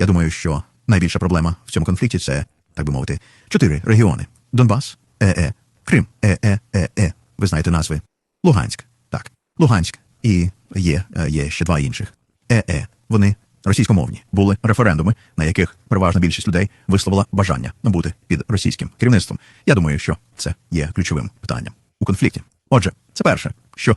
Я думаю, що найбільша проблема в цьому конфлікті це, так би мовити, чотири регіони: Донбас, ЕЕ, Крим, ЕЕ, ЕЕ. Ви знаєте назви. Луганськ, так, Луганськ і є, е, є ще два інших. ЕЕ. Вони російськомовні. Були референдуми, на яких переважна більшість людей висловила бажання бути під російським керівництвом. Я думаю, що це є ключовим питанням у конфлікті. Отже, це перше, що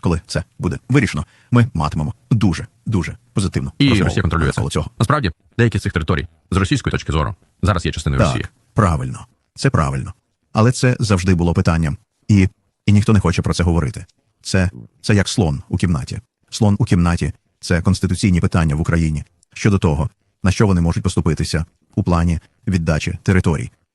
коли це буде вирішено, ми матимемо дуже дуже позитивну І розмову Росія контролює це. цього. Насправді, деякі з цих територій з російської точки зору зараз є частиною Росії. Правильно, це правильно. Але це завжди було питанням, і, і ніхто не хоче про це говорити. Це, це як слон у кімнаті. Слон у кімнаті це конституційні питання в Україні щодо того, на що вони можуть поступитися у плані віддачі територій.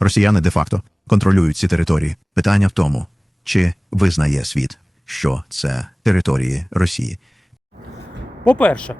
Росіяни де-факто контролюють ці території. Питання в тому, чи визнає світ, що це території Росії. По-перше,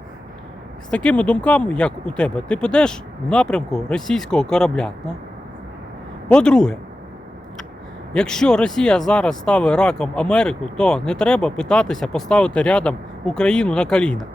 з такими думками, як у тебе, ти підеш в напрямку російського корабля. По-друге, якщо Росія зараз ставить раком Америку, то не треба питатися поставити рядом Україну на коліна.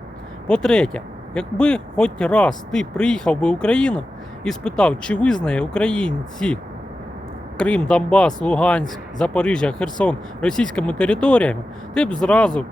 По-третє, якби хоч раз ти приїхав би в Україну і спитав, чи визнає українці Крим, Донбас, Луганськ, Запоріжжя, Херсон російськими територіями, ти б зразу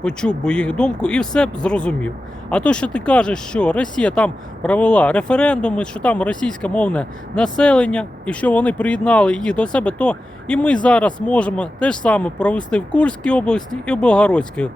почув би їх думку і все б зрозумів. А то, що ти кажеш, що Росія там провела референдуми, що там російськомовне населення, і що вони приєднали їх до себе, то і ми зараз можемо те ж саме провести в Курській області і в Белгородській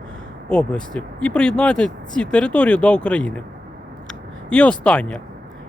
області, і приєднати ці території до України. І останнє.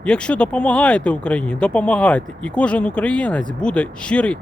Якщо допомагаєте Україні, допомагайте, і кожен українець буде щирий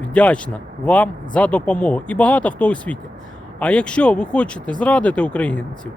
вдячна вам за допомогу. І багато хто у світі. А якщо ви хочете зрадити українців,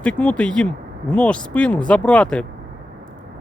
втикнути їм в нож спину, забрати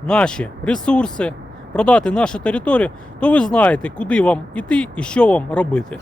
наші ресурси, продати нашу територію, то ви знаєте, куди вам іти і що вам робити.